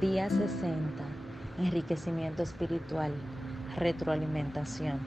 Día 60. Enriquecimiento espiritual. Retroalimentación.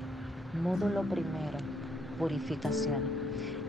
Módulo primero. Purificación.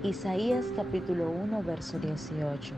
Isaías capítulo 1, verso 18.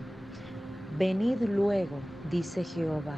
Venid luego, dice Jehová,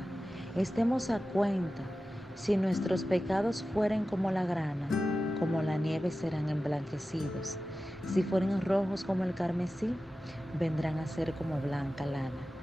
estemos a cuenta. Si nuestros pecados fueren como la grana, como la nieve serán emblanquecidos. Si fueren rojos como el carmesí, vendrán a ser como blanca lana.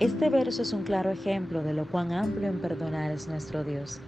Este verso es un claro ejemplo de lo cuán amplio en perdonar es nuestro Dios.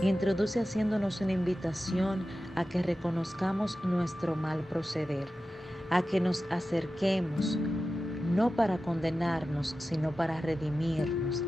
Introduce haciéndonos una invitación a que reconozcamos nuestro mal proceder, a que nos acerquemos, no para condenarnos, sino para redimirnos.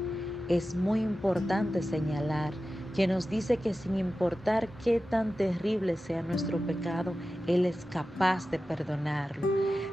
Es muy importante señalar que nos dice que sin importar qué tan terrible sea nuestro pecado, Él es capaz de perdonarlo.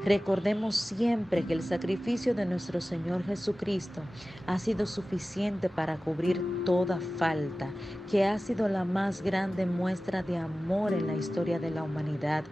Recordemos siempre que el sacrificio de nuestro Señor Jesucristo ha sido suficiente para cubrir toda falta, que ha sido la más grande muestra de amor en la historia de la humanidad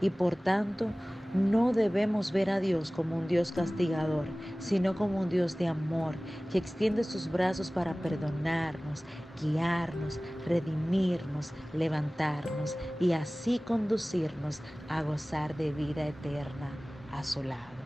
y por tanto no debemos ver a Dios como un Dios castigador, sino como un Dios de amor, que extiende sus brazos para perdonarnos, guiarnos, redimirnos, levantarnos y así conducirnos a gozar de vida eterna a su lado.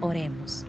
Oremos.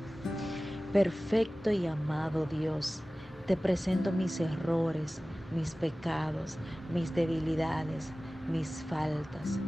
Perfecto y amado Dios, te presento mis errores, mis pecados, mis debilidades, mis faltas.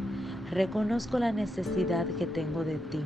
Reconozco la necesidad que tengo de ti,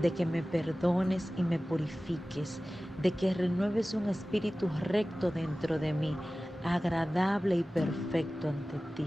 de que me perdones y me purifiques, de que renueves un espíritu recto dentro de mí, agradable y perfecto ante ti.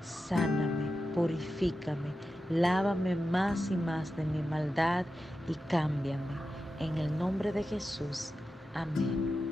Sáname, purifícame, lávame más y más de mi maldad y cámbiame. En el nombre de Jesús. Amén.